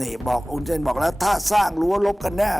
นี่บอกอุนเซนบอกแล้วถ้าสร้างรั้วลบกันแน่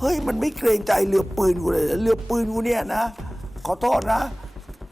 เฮ้ยมันไม่เกรงใจเรือปืนกูเลยเหรอเรือปืนกูเนี่ยนะ ขอโทษนะ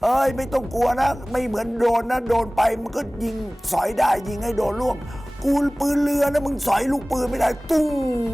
เอ้ยไม่ต้องกลัวนะ ไม่เหมือนโดนนะโดนไปมันก็ยิงสอยได้ ยิงให้โดนล่วง กูปืนเรือนะมึงสอยลูกปืนไม่ได้ ตุ้ง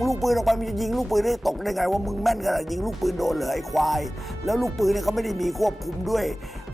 ลูกปืนออกไปมันจะยิงลูกปืนได้ตกได้ไง ว่ามึงแม่นขนาดยิงลูกปืนโดนเหรอไอ้ควาย แล้วลูกปืนเนี่ยเขาไม่ได้มีควบคุมด้วย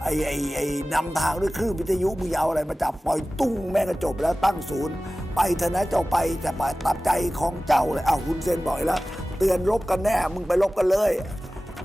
ไอ้ไอ้ไอ้นำทางด้วยคลื่นวิทยุมึงจะเอาอะไรมาจับปล่อยตุ้งแม่งก็จบแล้วตั้งศูนย์ ไปเถอะนะเจ้าไปจะไปตับใจของเจ้าเลยอ้าวคุณเซนบอกอีกแล้วเตือนลบกันแน่มึงไปลบกันเลย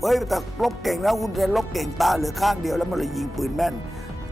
เฮ้ยแต่ลบเก่งนะคุณเซนลบเก่งตาเหลือข้างเดียวแล้วมันเลยยิงปืนแม่น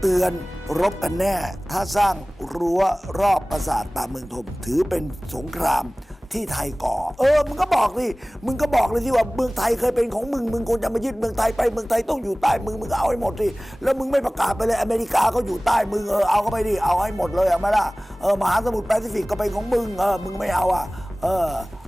เตือนรบกันแน่ ถ้าสร้างรั้วรอบปราสาทตามเมืองธมถือเป็นสงครามที่ไทยก่อ เออ มึงก็บอกสิมึงก็บอกเลยที่ว่าเมืองไทยเคยเป็นของมึง มึงควรจะมายึดเมืองไทยไปเมืองไทยต้องอยู่ใต้มึงมึงก็เอาให้หมดสิแล้วมึงไม่ประกาศไปเลยอเมริกาเขาอยู่ใต้มึงเออเอาเข้าไปดิเอาให้หมดเลยเอาไหมล่ะเออมหาสมุทรแปซิฟิกก็เป็นของมึงเออมึงไม่เอาอะ เออ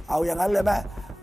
เอาอย่างนั้นเลยไหม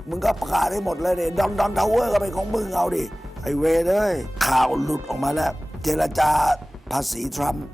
มึงก็ประกาศให้หมดเลยดิดอนดอนทาวเวอร์ก็เป็นของมึงเอาดิ ไอเวเลย ข่าวหลุดออกมาแล้ว เจรจาภาษีทรัมป์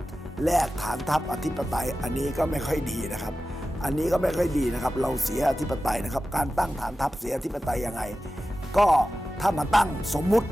แลกฐานทัพอธิปไตย อันนี้ก็ไม่ค่อยดีนะครับ อันนี้ก็ไม่ค่อยดีนะครับ เราเสียอธิปไตยนะครับ การตั้งฐานทัพเสียอธิปไตยยังไง ก็ถ้ามาตั้งสมมุติ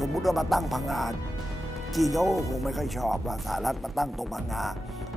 สมมุติว่ามาตั้งพังงาจีนเขาคงไม่ค่อยชอบว่าสหรัฐมาตั้งตรงพังงา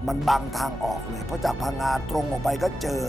มันบังทางออกเลย เพราะจากพังงาตรงออกไปก็เจอ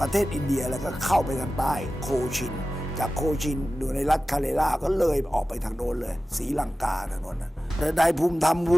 ประเทศอินเดียแล้วก็เข้าไปทางใต้โคชิน จากโคชินอยู่ในรัฐคาเรลาก็เลยออกไปทางโน้นเลยสีลังกาทางโน้นนะแต่ได้ภูมิธรรมโว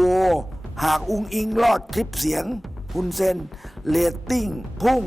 หากอุ้งอิงรอดคลิปเสียงฮุนเซนเรตติ้งพุ่ง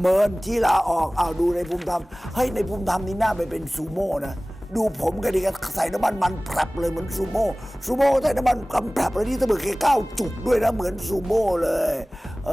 เมินที่ลาออกเอาดูในภูมิธรรมเฮ้ยในภูมิธรรมนี่น่าไปเป็นซูโม่นะดูผมกันดีกันใส่น้ำมันมันแผลบเลยเหมือนซูโม่ซูโม่ใส่น้ำมันกำแผลบเลยที่ตะเบิกเคเก้าจุกด้วยนะเหมือนซูโม่เลย เอ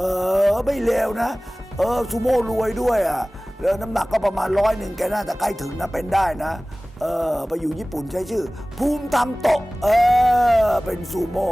อไม่เลวนะ เออซูโม่รวยด้วยอะแล้วน้ำหนักก็ประมาณร้อยหนึ่งแกน่าจะใกล้ถึงนะเป็นได้นะ เออไปอยู่ญี่ปุ่นใช้ชื่อ ภูมิธรรมโตะเออเป็นซูโม่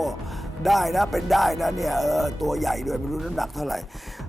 ได้นะเป็นได้นะเนี่ยเออตัวใหญ่ด้วยไม่รู้น้ำหนักเท่าไหร่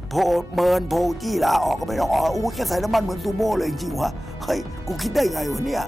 โพเมินโพจี้ลาออกก็ไม่ต้องออกอู้แค่ใส่น้ำมันเหมือนซูโม่เลยจริงวะเฮ้ยกูคิดได้ไงวะเนี่ย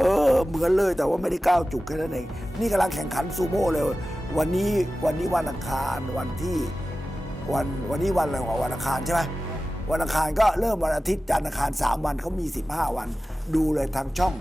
เออเหมือนเลยแต่ว่าไม่ได้ก้าวจุกแค่นั้นเองนี่กำลังแข่งขันซูโม่เลย วันนี้วันนี้วันอังคารวันที่ วันวันนี้วันอะไรวะวันอังคารใช่ไหม วันอังคารก็เริ่มวันอาทิตย์จันทร์อังคาร 3 วันเขามี 15 วัน ดูเลยทางช่อง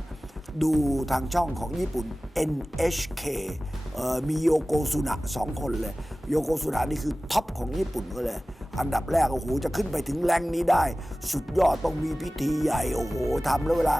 ดูทางช่องของญี่ปุ่น NHK มีโยโกซุนะสองคนเลย โยโกซุนะนี่คือท็อปของญี่ปุ่นก็เลย อันดับแรก โอ้โห จะขึ้นไปถึงแรงนี้ได้ สุดยอดต้องมีพิธีใหญ่ โอ้โหทำแล้วเวลา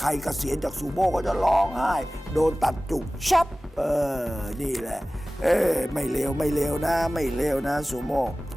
ใครเกษียณจากซูโม่ก็จะร้องไห้ โดนตัดจุกชับเออนี่แหละ เอ้ไม่เลวไม่เลวนะ ไม่เลวนะสุโม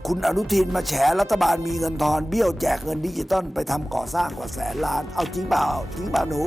คุณอนุทินมาแฉรัฐบาลมีเงินทอน เบี้ยวแจกเงินดิจิตอลไปทำก่อสร้างกว่าแสนล้าน เอาจริงเปล่าจริงเปล่าหนู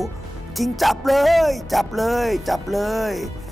จริงจับเลย จับเลย จับเลย